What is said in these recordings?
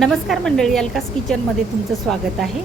नमस्कार मंडळी अलकास किचनमध्ये तुमचं स्वागत आहे.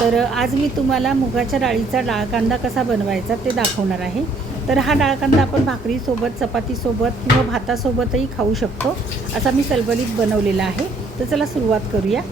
तर आज मी तुम्हाला मुगाच्या डाळीचा डाळ कांदा कसा बनवायचा ते दाखवणार आहे. तर हा डाळ कांदा आपण भाकरीसोबत चपातीसोबत किंवा भातासोबतही खाऊ शकतो. असा मी सलबलीत बनवलेला आहे. तर चला सुरुवात करूया.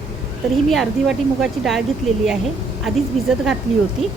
तर ही मी अर्धी वाटी मुगाची डाळ घेतलेली आहे. आधीच भिजत घातली होती.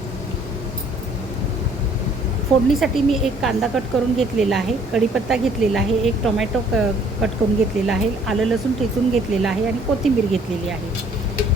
फोडणीसाठी मी एक कांदा कट करून घेतलेला आहे कढीपत्ता घेतलेला आहे एक टोमॅटो क कट करून घेतलेला आहे आलं लसूण ठेचून घेतलेलं आहे आणि कोथिंबीर घेतलेली आहे.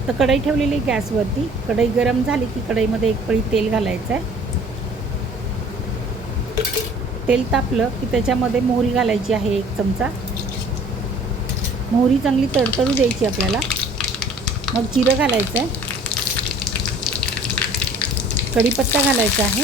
तर कढई ठेवलेली गॅसवरती. कढई गरम झाली की कढईमध्ये एक पळी तेल घालायचं आहे तेल तापलं की त्याच्यामध्ये मोहरी घालायची आहे एक चमचा. मोहरी चांगली तडतडू द्यायची आपल्याला. मग जिरं घालायचं आहे कढीपत्ता घालायचा आहे.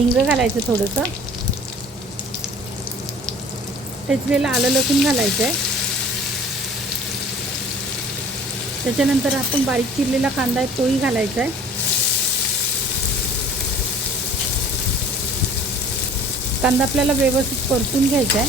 हिंग घालायचं थोडंसं. ठेचलेलं आलं लसूण घालायचं आहे त्याच्यानंतर आपण बारीक चिरलेला कांदा आहे तोही घालायचा आहे कांदा आपल्याला व्यवस्थित परतून घ्यायचा आहे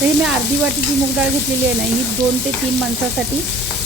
तर ही मी अर्धी वाटी जी मूग डाळ घेतलेली आहे ना ही दोन ते तीन माणसासाठी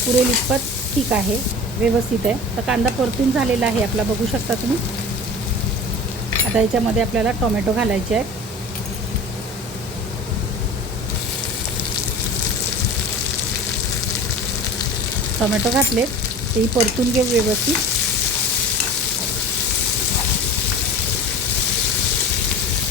पुरेल इतपत ठीक आहे व्यवस्थित आहे. तर कांदा परतून झालेला आहे आपला बघू शकता तुम्ही. आता याच्यामध्ये आपल्याला टोमॅटो घालायचे आहेत. टोमॅटो घातले तेही परतून घेऊ व्यवस्थित.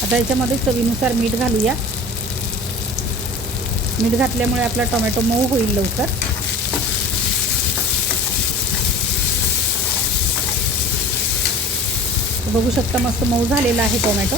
आता याच्यामध्ये चवीनुसार मीठ घालूया. मीठ घातल्यामुळे आपला टोमॅटो मऊ होईल लवकर. बघू शकता मस्त मऊ झालेला आहे टोमॅटो.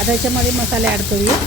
आता याच्यामध्ये मसाले ॲड करूया.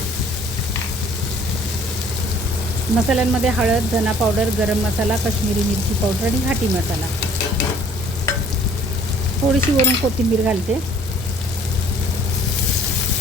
मसाल्यांमध्ये हळद धना पावडर गरम मसाला कश्मीरी मिरची पावडर आणि घाटी मसाला. थोडीशी वरून कोथिंबीर घालते.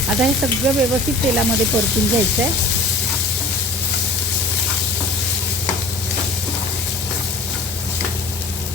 आता हे सगळं व्यवस्थित तेलामध्ये परतून घ्यायचं आहे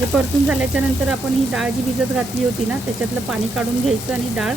हे परतून झाल्याच्यानंतर आपण ही डाळ जी भिजत घातली होती ना त्याच्यातलं पाणी काढून घ्यायचं आणि डाळ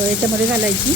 याच्यामध्ये घालायची.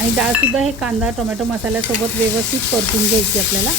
आणि डाळसुद्धा हे कांदा टोमॅटो मसाल्यासोबत व्यवस्थित परतून घ्यायची आपल्याला.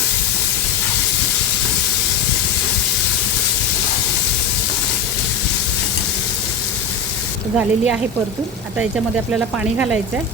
झालेली आहे परतून. आता याच्यामध्ये आपल्याला पाणी घालायचं आहे.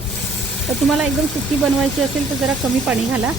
तर तुम्हाला एकदम सुकी बनवायची असेल तर जरा कमी पाणी घाला.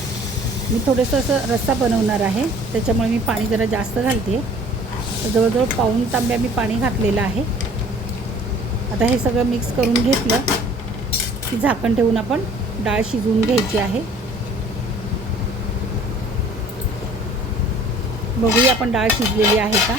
मी थोडंसं असं रस्सा बनवणार आहे. त्याच्यामुळे मी पाणी जरा जास्त घालते. जवळजवळ पाऊन तांब्या मी पाणी घातलेलं आहे. आता हे सगळं मिक्स करून घेतलं की झाकण ठेवून आपण डाळ शिजवून घ्यायची आहे. बघूया आपण डाळ शिजलेली आहे का?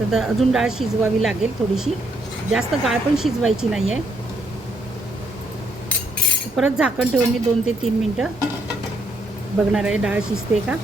तर अजून डाळ शिजवावी लागेल थोडीशी. जास्त डाळ पण शिजवायची नाही आहे परत झाकण ठेवून मी दोन ते तीन मिनटं बघणार आहे डाळ शिजते का?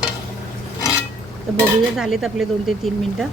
तर बघूया झालेत आपले दोन ते तीन मिनटं.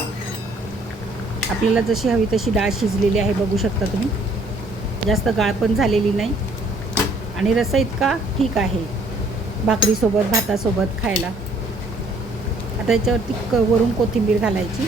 आपल्याला जशी हवी तशी डाळ शिजलेली आहे बघू शकता तुम्ही. जास्त गाळ पण झालेली नाही. आणि रस्सा इतका ठीक आहे भाकरीसोबत भातासोबत खायला. आता याच्यावरती क वरून कोथिंबीर घालायची.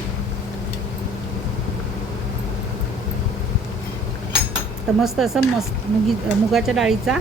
तर मस्त असं मस्त मुगी मुगाच्या डाळीचा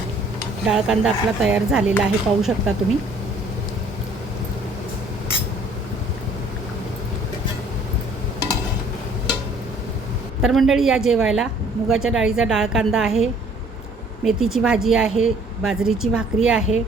डाळ कांदा आपला तयार झालेला आहे पाहू शकता तुम्ही. तर मंडळी या जेवायला मुगाच्या डाळीचा डाळ कांदा आहे मेथीची भाजी आहे बाजरीची भाकरी आहे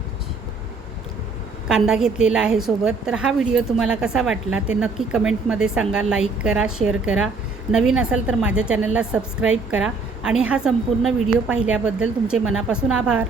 कांदा घेतलेला आहे सोबत. तर हा व्हिडिओ तुम्हाला कसा वाटला ते नक्की कमेंटमध्ये सांगा लाईक करा शेअर करा. नवीन असाल तर माझ्या चॅनलला सबस्क्राईब करा आणि हा संपूर्ण व्हिडिओ पाहिल्याबद्दल तुमचे मनापासून आभार.